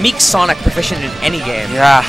Meek Sonic proficient in any game. Yeah.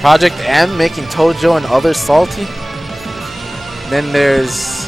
Project M making Tojo and others salty. Then there's.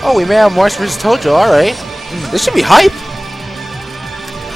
Oh, we may have Morks versus Tojo. All right. Hmm. This should be hype.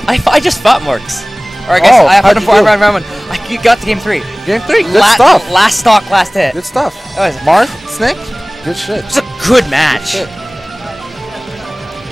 I, I just fought Morks. Or I guess Oh, I fought him for round round one. I got to game three. Game three. Good La- stuff. Last stock, last hit. Good stuff. That was Marth, Snake. Good shit. It's a good match. Shit.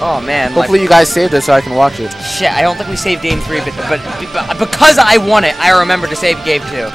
Oh man. Hopefully you guys saved it so I can watch it. shit. I don't think we saved game three, but, but but because I won it, I remember to save game two.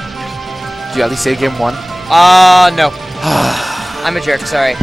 Did you at least save game one? Uh no. I'm a jerk. Sorry.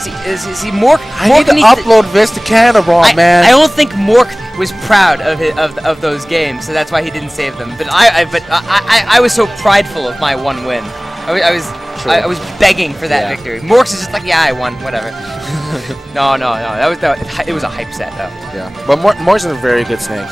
See, is, is he Mork? I Mork need to upload Vista Cannonball, I, man. I don't think Mork was proud of it, of of those games, so that's why he didn't save them. But I, I but I, I, I was so prideful of my one win. I, I was I, I was begging for that Yeah. victory. Mork's is just like, yeah, I won, whatever. no, no, no. That was that, it was a hype set though. Yeah, but Mor Morks is a very good snake.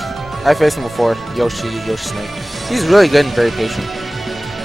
I faced him before. Yoshi, Yoshi Snake. He's really good and very patient.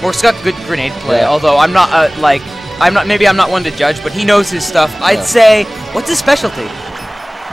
Mork's got good grenade play, Yeah. although I'm not uh, like I'm not maybe I'm not one to judge, but he knows his stuff. I'd Yeah. say what's his specialty?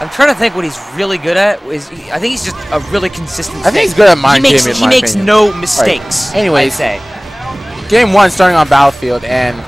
I'm trying to think what he's really good at. Is he, I think he's just a really consistent. I think he's good at mind he makes, gaming, He makes opinion. no mistakes. Anyways. I'd say. Game one starting on Battlefield and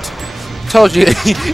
told you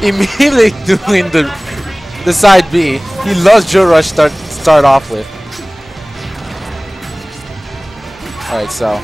immediately doing the the side B. He loves Joe Rush start start off with. Alright, so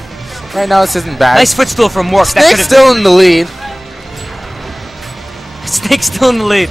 right now this isn't bad. Nice footstool from Mork. Snake's still in the lead. Snake's still in the lead.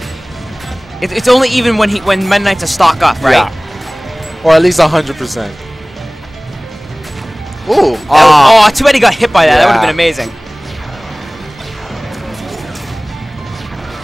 It, it's only even when he when Meta Knight's a stock up, right? Yeah. Or at least hundred percent. Ooh. Was- oh, too bad he got hit by that. That would have been amazing.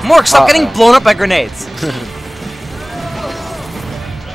Mork, stop Uh-oh. getting blown up by grenades.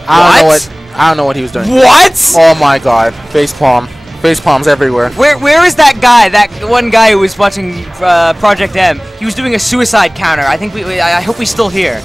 I don't know What? I don't know what he was doing. What? Oh my god. Face palm. Face palms everywhere. Where where is that guy? That one guy who was watching uh, Project M. He was doing a suicide counter. I think we. we I hope he's still here.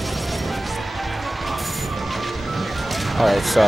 Alright, so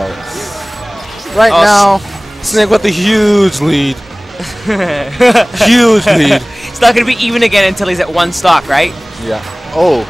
right Oh, now Snake with the huge lead. huge lead. It's not gonna be even again until he's at one stock, right? Yeah. Oh.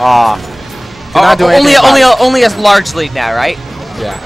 Ah. Did Oh, not do only only it. only a large lead now, right? Yeah.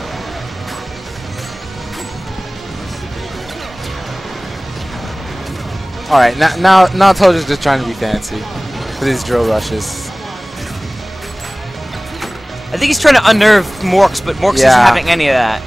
Alright, now now now Tojo's just trying to be fancy with his drill rushes. I think he's trying to unnerve Morks, but Morks isn't having any of that.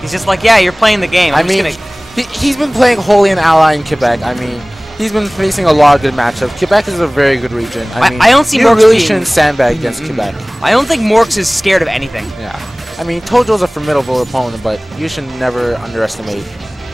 He's just like, yeah, you're playing the game. I'm I just mean, gonna- he, he's been playing Holy and Ally in Quebec. I mean, he's been facing a lot of good matchups. Quebec is a very good region. I, I- mean, I don't see you Morks really shouldn't sandbag against Quebec. I don't think Morks is scared of anything. Yeah. I mean, Tojo's a formidable opponent, but you should never underestimate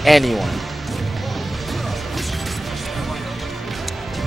anyone.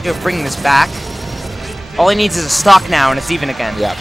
You're bringing this back. All he needs is a stock now, and it's even again. Yeah.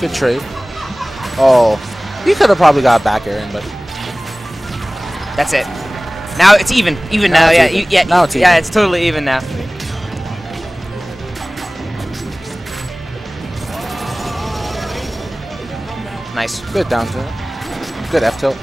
Good trade. Oh, he could have probably got back air in, but That's it. Now it's even. Even Now now, yeah, even. yeah, Now it's yeah. It's totally even now. Nice. good down tilt. Good F tilt.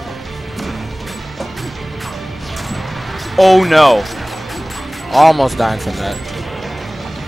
Oh no. Almost dying from that.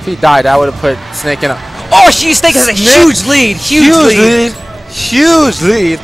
If he died, I would have put Snake in a Oh, she Snake has a Snake- huge lead. Huge, lead. Huge lead.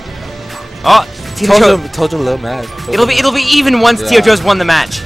Oh, Tito Told Joe. you, told you a little mad. It'll be it'll be even once Yeah. T.O. Joe's won the match.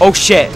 Oh shit.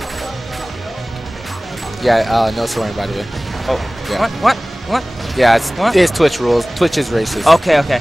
Yeah, uh, no swearing by the way. Oh. Yeah. What? What? What? Yeah, it's, What? it's Twitch rules. Twitch is racist. Okay, okay.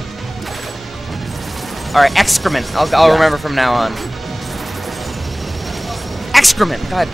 All right, excrement. I'll, I'll Yeah. remember from now on. Excrement. God.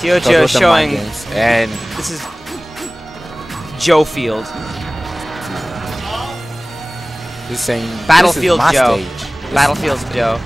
T.O. Joe you with the mind showing. And This is Joe Field. he's saying Battlefield this is my Joe. stage. My Joe.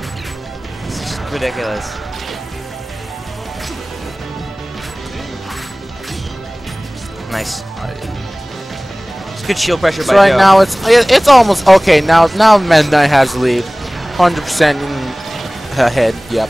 This is just ridiculous. Nice. It's good shield pressure So by right Joe. now it's it's almost okay. Now now Meta Knight has lead, hundred percent in ahead. Yep.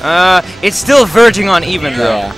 Uh, it's still verging on even though.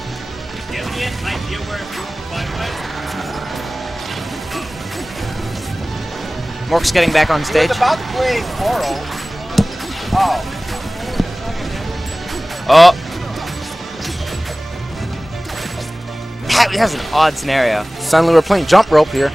Mork's getting back on stage. about to play Coral. Oh. Oh. that was an odd scenario. Suddenly we're playing jump rope here.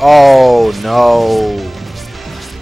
Oh no.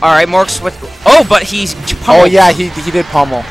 All right, Morks with. Oh, but he's. Oh yeah, he he did pummel.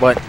But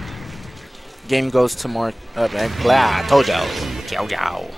game goes to more uh, blah, Tojo. Chow chow.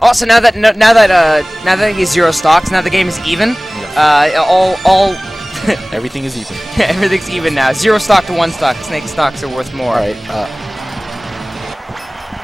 Also, now that no, now that uh now that he's zero stocks, now the game is even. Uh, all all Everything is even. everything's even now. Zero stock to one stock. Snake stocks are worth more. Alright, uh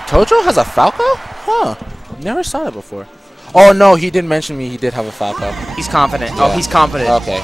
Tojo has a Falco? Huh. Never saw that before. Oh no, he didn't mention me he did have a Falco. He's confident. Oh, he's confident. Okay.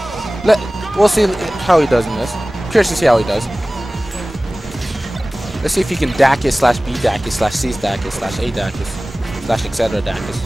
Let we'll see how he does in this. Curious to see how he does. Let's see if he can Dacus slash B Dacus slash C Dacus slash A Dacus slash etc Dacus.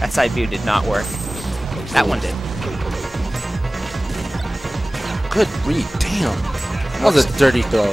That side view did not work. That one did. Good read, damn. That was a dirty throw.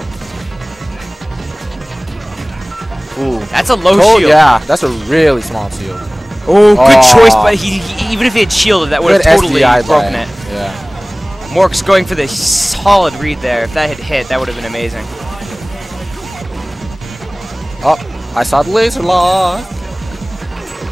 Ooh. That's a low Oh shield. yeah, that's a really small shield. Oh, good Aw. choice, but he, he- even if he had shielded, that would have totally SDI broken him. it. Yeah. Mork's going for the solid read there. If that had hit, that would have been amazing. Oh, I saw the laser lock.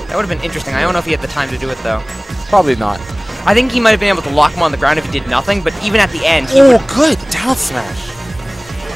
That would have been interesting. I don't know if he had the time to do it though. Probably not. I think he might have been able to lock him on the ground if he did nothing, but even at the end, Oh, would. good down smash.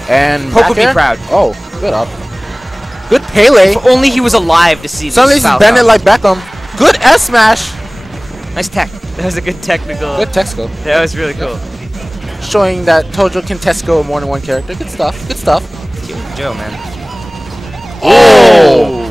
And Poke would be proud. Oh, good up. Good Pele. If only he was alive to see Suddenly this. he's Falco. bending like Beckham. Good S smash. Nice tech. That was a good technical. Good tech. That was really cool. Showing that Tojo can test go more than one character. Good stuff. Good stuff. Joe, man. Oh!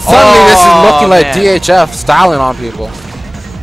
Suddenly this is Oh, looking like man. DHF styling on people.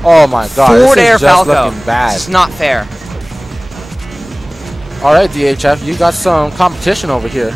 Oh my god. Forward this is just Falco. looking bad. It's not fair. Alright, DHF, you got some competition over here.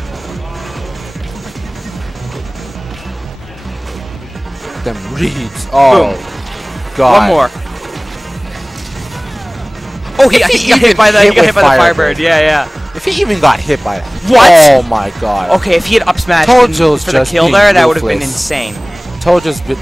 Them reads. Oh, God. One more. Oh, he, he he got hit by the hit he got hit by the Firebird. Firebird. Yeah, yeah. If he even got hit by that. What? Oh my God. Okay, if he had up smashed Tojo's for the kill there, that would have been insane. Tojo's been.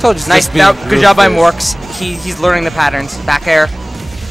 Tojo's Nice. Now, good job by. Morks. He he's learning the patterns. Back air.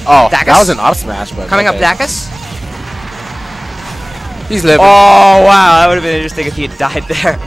Oh, Dacus? that was an up smash, but Coming okay. up, Dacus. He's living. Oh wow, that would have been interesting if he had died there.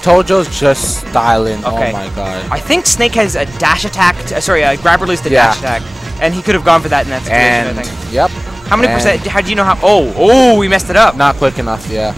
Tojo's just styling. Okay. Oh my God. I think Snake has a dash attack. uh, sorry, a grab release to Yeah. dash attack, and he could have gone for that in that situation. And I think. yep, How many percent? How do you know how? Oh, oh, we messed it up. not quick enough. Yeah.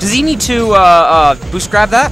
Does he need to uh, uh, boost grab that?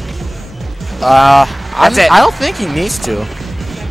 Uh, That's I'm- it. I don't think he needs to.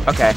Okay.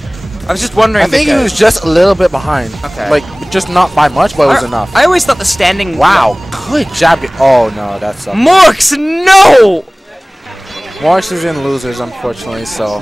I was just wondering. I think he was just a little bit behind. Okay. Like just not by much, but it was I, enough. I always thought the standing. wow, good job. Oh no, that's. Morks, no! Morks is in losers, unfortunately. So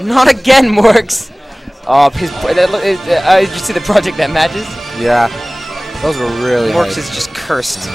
Not again, Morks. Oh, his. Uh, uh, did you see the project that matches? yeah, those were really. Morks hype. is just cursed.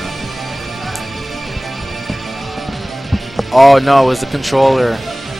Oh no, it was the controller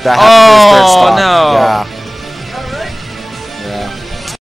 that Oh, happened to his no. Yeah.